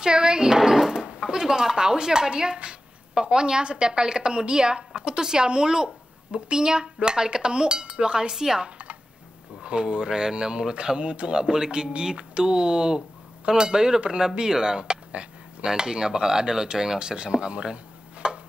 cewek itu. Aku juga nggak tahu siapa dia. Pokoknya setiap kali ketemu dia, aku tuh sial mulu. Buktinya dua kali ketemu, dua kali sial. Oh, Rena, mulut kamu tuh nggak boleh kayak gitu. Kan Mas Bayu udah pernah bilang. Eh, nanti nggak bakal ada loh cowok yang naksir sama kamu, Ren.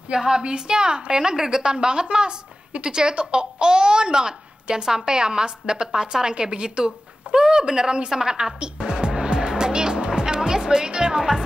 Ya habisnya, Rena gregetan banget mas. Itu cewek tuh on banget. Jangan sampai ya mas dapet pacar yang kayak begitu. Duh, beneran bisa makan hati. Adin, emangnya sebagai itu emang pasti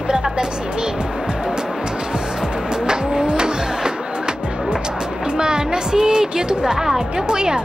sih? Dia tuh nggak ada kok ya?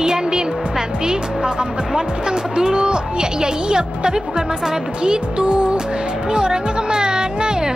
Iya, Din. Nanti kalau kamu ketemuan, kita ngumpet dulu. Iya, iya, iya. Tapi bukan masalah begitu. Ini orangnya ke mana ya?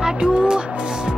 Aduh,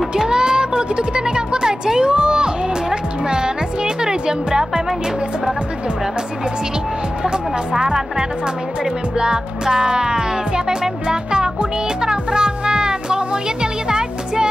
udahlah. Kalau gitu kita naik angkot aja yuk. Eh, ini anak gimana sih? Ini tuh udah jam berapa? Emang dia biasa berangkat tuh jam berapa sih dari sini? Kita kan penasaran. Ternyata sama ini tuh ada main belakang. Eh, siapa yang main belakang? Aku nih terang-terangan. Kalau mau lihat ya lihat aja.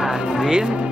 Andin.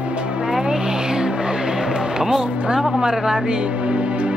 Kamu kenapa kemarin lari?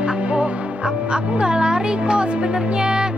Aku, aku, aku nggak lari kok sebenarnya.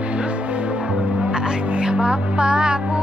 Ah, Gak apa-apa. Aku,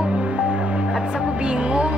habis aku bingung.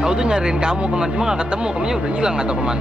Aku tuh nyariin kamu ke mana, cuma nggak ketemu. Kamunya udah hilang atau ke mana?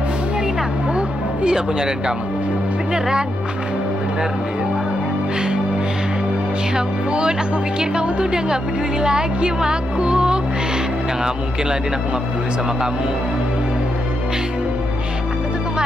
Kamu nyariin aku? Iya, aku nyariin kamu. Beneran? Bener, Din. Ya ampun, aku pikir kamu tuh udah nggak peduli lagi sama aku. Ya nggak mungkin lah, Din. Aku nggak peduli sama kamu.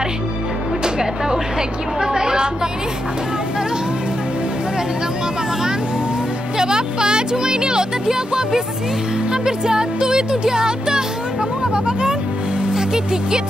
Kemarin, aku tuh nggak tahu lagi mau apa. ini. Aduh, aduh, Adin kamu nggak apa-apa kan? Gak apa-apa, cuma ini loh. Tadi aku habis hampir jatuh itu di halte. Kamu nggak apa-apa kan? Sakit dikit.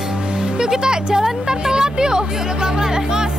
Yuk kita jalan ntar telat yuk. Yuk udah pelan-pelan, Mas.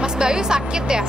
Mas Bayu sakit ya?